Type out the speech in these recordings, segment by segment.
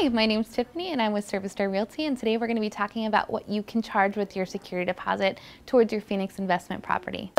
Hi, my name is Tiffany and I'm with Service Star Realty and today we're going to be talking about what you can charge with your security deposit towards your Phoenix investment property.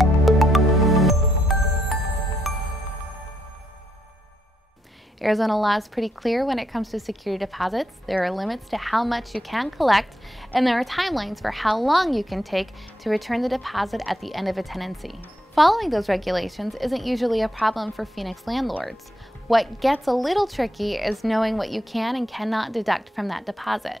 Arizona law is pretty clear when it comes to security deposits. There are limits to how much you can collect, and there are timelines for how long you can take to return the deposit at the end of a tenancy. Following those regulations isn't usually a problem for Phoenix landlords. What gets a little tricky is knowing what you can and cannot deduct from that deposit.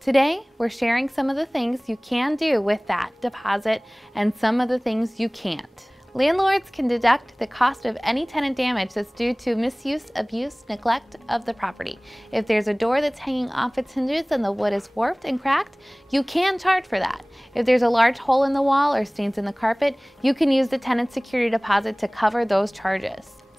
Today, we're sharing some of the things you can do with that deposit and some of the things you can't. Landlords can deduct the cost of any tenant damage that's due to misuse, abuse, neglect of the property. If there's a door that's hanging off its hinges and the wood is warped and cracked, you can charge for that. If there's a large hole in the wall or stains in the carpet, you can use the tenant security deposit to cover those charges.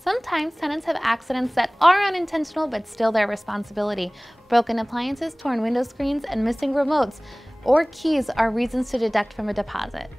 Sometimes tenants have accidents that are unintentional but still their responsibility. Broken appliances, torn window screens, and missing remotes or keys are reasons to deduct from a deposit.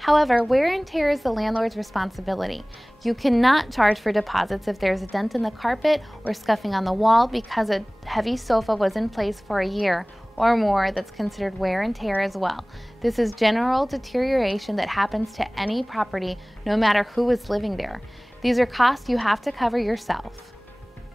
However, wear and tear is the landlord's responsibility. You cannot charge for deposits if there's a dent in the carpet or scuffing on the wall because a heavy sofa was in place for a year or more that's considered wear and tear as well. This is general deterioration that happens to any property no matter who is living there. These are costs you have to cover yourself.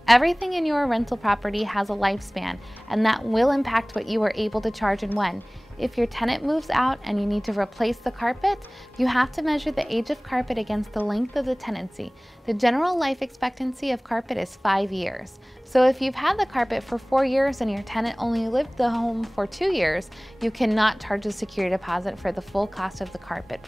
Everything in your rental property has a lifespan, and that will impact what you are able to charge and when. If your tenant moves out and you need to replace the carpet, you have to measure the age of carpet against the length of the tenancy. The general life expectancy of carpet is five years. So if you've had the carpet for four years and your tenant only lived the home for two years, you cannot charge a security deposit for the full cost of the carpet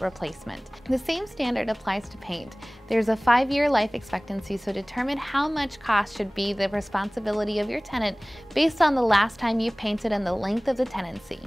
replacement. The same standard applies to paint. There's a five-year life expectancy, so determine how much cost should be the responsibility of your tenant based on the last time you painted and the length of the tenancy.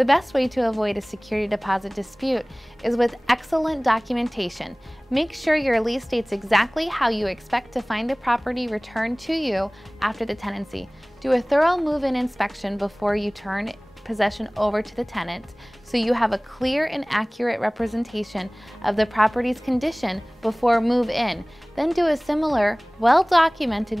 The best way to avoid a security deposit dispute is with excellent documentation. Make sure your lease states exactly how you expect to find a property returned to you after the tenancy. Do a thorough move-in inspection before you turn possession over to the tenant so you have a clear and accurate representation of the property's condition before move in. Then do a similar, well-documented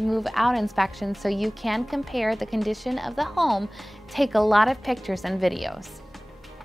move out inspection so you can compare the condition of the home, take a lot of pictures and videos.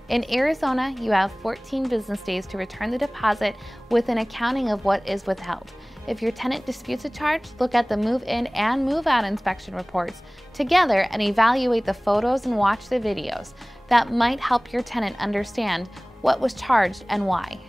In Arizona, you have 14 business days to return the deposit with an accounting of what is withheld. If your tenant disputes a charge, look at the move-in and move-out inspection reports together and evaluate the photos and watch the videos. That might help your tenant understand what was charged and why.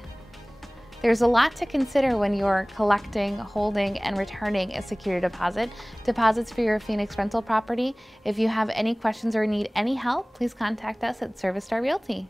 There's a lot to consider when you're collecting, holding, and returning a security deposit, deposits for your Phoenix rental property. If you have any questions or need any help, please contact us at Service Star Realty.